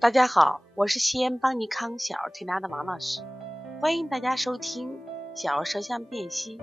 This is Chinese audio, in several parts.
大家好，我是西安邦尼康小儿推拿的王老师，欢迎大家收听小儿舌象辨析。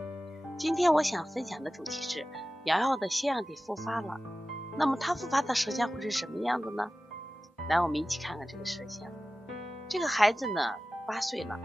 今天我想分享的主题是瑶瑶的腺样体复发了，那么她复发的舌象会是什么样子呢？来，我们一起看看这个舌象。这个孩子呢，八岁了，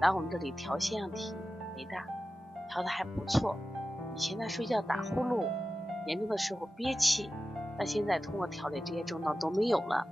来我们这里调腺样体肥大，调的还不错。以前他睡觉打呼噜，严重的时候憋气，那现在通过调理，这些症状都没有了。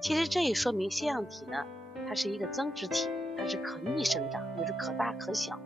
其实这也说明腺样体呢，它是一个增殖体，它是可逆生长，就是可大可小。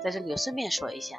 在这里顺便说一下，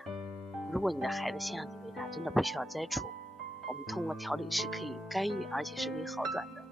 如果你的孩子腺样体肥大，真的不需要摘除，我们通过调理是可以干预，而且是可以好转的。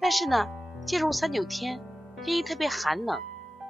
但是呢，进入三九天，天气特别寒冷，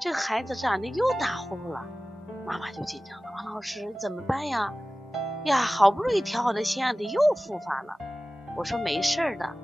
这个孩子这两天又打呼噜了，妈妈就紧张了，王老师怎么办呀？呀，好不容易调好的腺样体又复发了。我说没事儿的。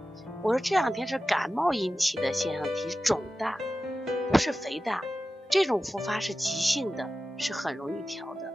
我说这两天是感冒引起的腺样体肿大，不是肥大。这种复发是急性的，是很容易调的。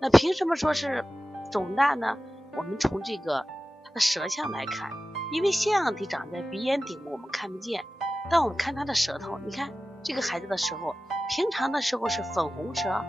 那凭什么说是肿大呢？我们从这个它的舌象来看，因为腺样体长在鼻咽顶部，我们看不见。但我们看他的舌头，你看这个孩子的时候，平常的时候是粉红舌、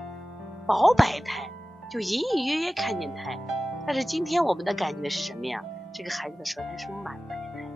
薄白苔，就隐隐约约看见苔。但是今天我们的感觉是什么呀？这个孩子的舌苔是满白苔。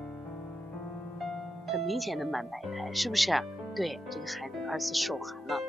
很明显的满白苔，是不是？对，这个孩子二次受寒了。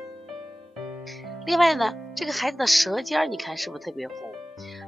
另外呢，这个孩子的舌尖你看是不是特别红？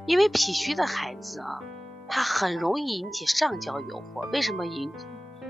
因为脾虚的孩子啊，他很容易引起上焦有火。为什么引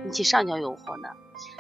引起上焦有火呢？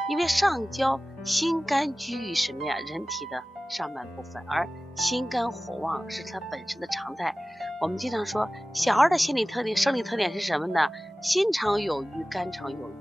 因为上焦心肝居于什么呀？人体的上半部分，而心肝火旺是它本身的常态。我们经常说，小儿的心理特点、生理特点是什么呢？心常有余，肝常有余。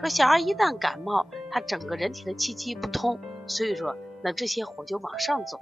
说小儿一旦感冒，他整个人体的气机不通，所以说那这些火就往上走，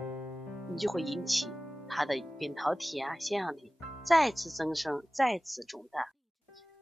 你就会引起他的扁桃体啊、腺样体再次增生、再次肿大。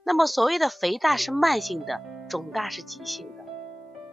那么所谓的肥大是慢性的，肿大是急性的。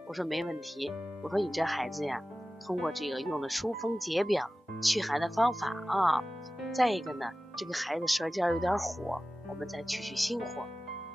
我说没问题，我说你这孩子呀，通过这个用了疏风解表、祛寒的方法啊，再一个呢，这个孩子舌尖有点火，我们再去去心火。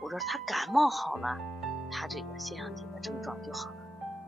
我说他感冒好了。他这个腺样体的症状就好了，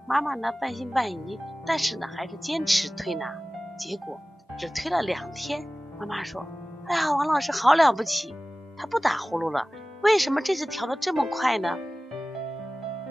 妈妈呢半信半疑，但是呢还是坚持推拿，结果只推了两天，妈妈说：“哎呀，王老师好了不起，他不打呼噜了，为什么这次调的这么快呢？”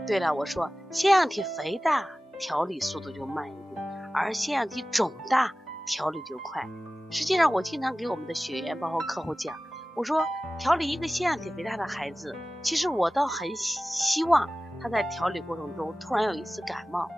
对了，我说腺样体肥大调理速度就慢一点，而腺样体肿大调理就快。实际上我经常给我们的学员包括客户讲。我说调理一个腺样体肥大的孩子，其实我倒很希望他在调理过程中突然有一次感冒，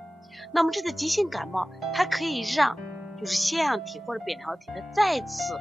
那么这次急性感冒，它可以让就是腺样体或者扁桃体它再次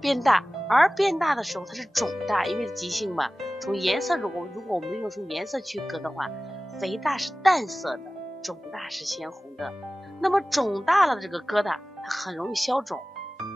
变大，而变大的时候它是肿大，因为急性嘛。从颜色如果如果我们用从颜色区隔的话，肥大是淡色的，肿大是鲜红的。那么肿大了的这个疙瘩，它很容易消肿，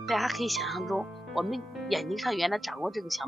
大家可以想象中。我们眼睛上原来长过这个小，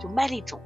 就麦粒肿，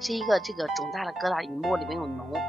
是一个这个肿大的疙瘩，你摸里面有脓。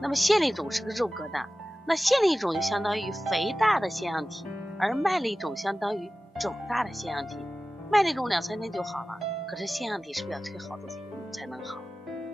那么腺粒肿是个肉疙瘩，那腺粒肿就相当于肥大的腺样体，而麦粒肿相当于肿大的腺样体。麦粒肿两三天就好了，可是腺样体是不是要推好多天才能好？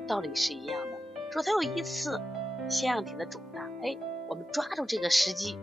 道理是一样的。说他有一次腺样体的肿，哎，我们抓住这个时机，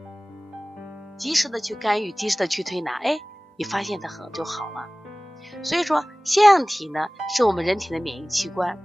及时的去干预，及时的去推拿，哎。你发现它很就好了，所以说腺样体呢是我们人体的免疫器官，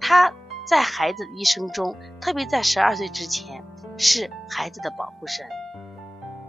它在孩子一生中，特别在十二岁之前是孩子的保护神，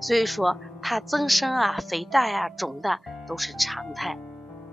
所以说它增生啊、肥大呀、肿大都是常态，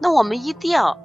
那我们一定要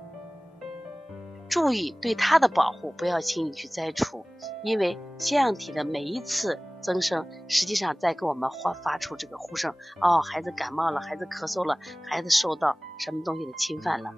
注意对它的保护，不要轻易去摘除，因为腺样体的每一次。增生实际上在给我们发发出这个呼声哦，孩子感冒了，孩子咳嗽了，孩子受到什么东西的侵犯了。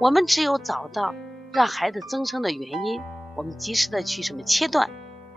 我们只有找到让孩子增生的原因，我们及时的去什么切断，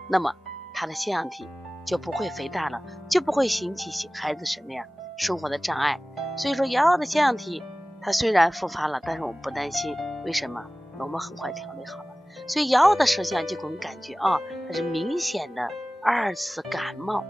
那么他的腺样体就不会肥大了，就不会引起孩子什么呀生活的障碍。所以说，瑶瑶的腺样体它虽然复发了，但是我们不担心，为什么？我们很快调理好了。所以瑶瑶的舌象就给我们感觉啊，它是明显的。二次感冒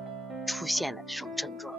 出现的这种症状，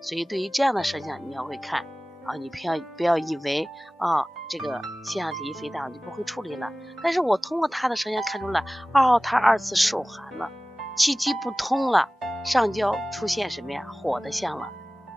所以对于这样的舌象，你要会看啊，你不要不要以为啊，这个腺样体肥大就不会处理了。但是我通过他的舌象看出了，哦，他二次受寒了，气机不通了，上焦出现什么呀？火的象了。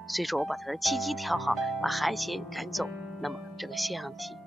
所以说我把他的气机调好，把寒邪赶走，那么这个腺样体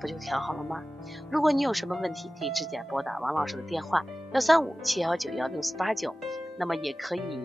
不就调好了吗？如果你有什么问题，可以直接拨打王老师的电话幺三五七幺九幺六四八九，那么也可以，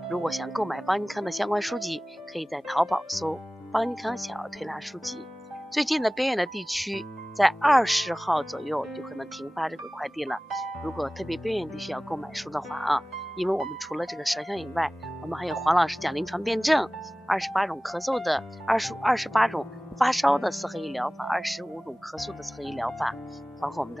如果想购买邦尼康的相关书籍，可以在淘宝搜邦尼康小儿推拿书籍。最近的边远的地区，在二十号左右就可能停发这个快递了。如果特别边远地区要购买书的话啊，因为我们除了这个舌象以外，我们还有黄老师讲临床辩证，二十八种咳嗽的，二十二十八种发烧的四合一疗法，二十五种咳嗽的四合一疗法，包括我们的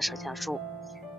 舌象书，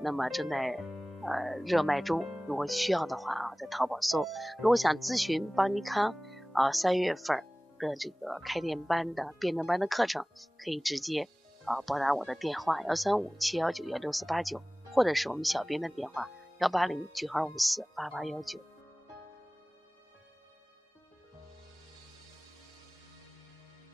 那么正在呃热卖中。如果需要的话啊，在淘宝搜。如果想咨询邦尼康啊，三月份。的这个开店班的辩证班的课程，可以直接啊拨打我的电话幺三五七幺九幺六四八九，或者是我们小编的电话幺八零九二五四八八幺九。